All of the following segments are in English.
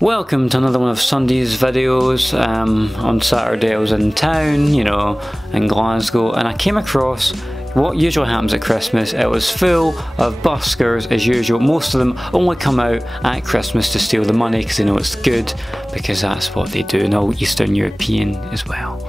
Welcome to another one of Sunday's videos. Um, on Saturday I was in town, you know, in Glasgow, and I came across what usually happens at Christmas. It was full of buskers as usual. Most of them only come out at Christmas to steal the money because they know it's good, because that's what they do in all Eastern European as well.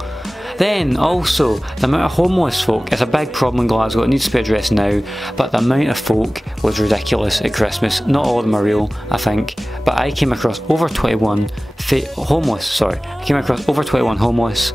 Then also, the amount of homeless folk is a big problem in Glasgow, it needs to be addressed now, but the amount of folk was ridiculous at Christmas. Not all of them are real, I think, but I came across over 21 homeless, sorry, I came across over 21 homeless,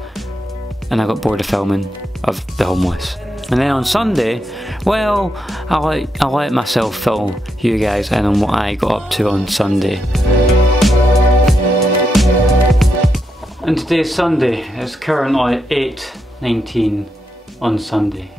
and I got bored of filming of the homeless. And then on Sunday, well, I let, I let myself fill you guys in on what I got up to on Sunday. And today's Sunday, it's currently 8.19 on Sunday.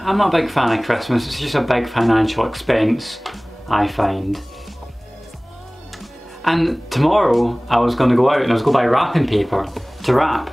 I'm not a big fan of Christmas, it's just a big financial expense, I find. And tomorrow I was going to go out and I was going to buy wrapping paper to wrap.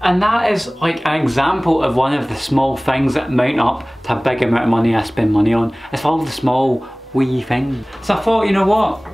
And that is like an example of one of the small things that mount up to a big amount of money I spend money on. It's all the small wee things. So I thought, you know what?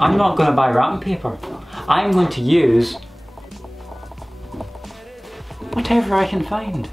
I'm not going to buy wrapping paper. I'm going to use whatever I can find.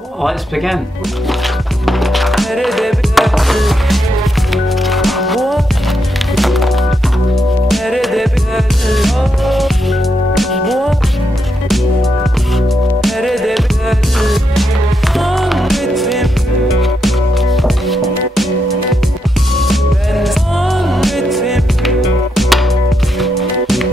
Let's begin.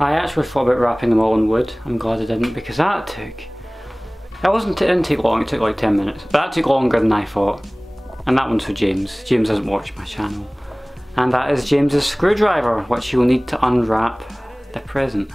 I actually thought about wrapping them all in wood. I'm glad I didn't because that took... It wasn't, it didn't take long, it took like 10 minutes. But that took longer than I thought. And that one's for James. James hasn't watched my channel. And that is James's screwdriver, which you will need to unwrap the present.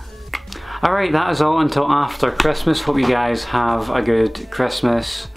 Alright, that is all until after Christmas. Hope you guys have a good Christmas.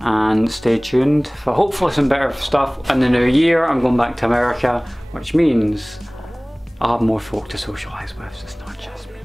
And stay tuned for hopefully some better stuff in the new year. I'm going back to America, which means I'll have more folk to socialise with, so it's not just me.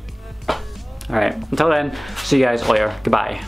Alright, until then, see you guys later. Goodbye.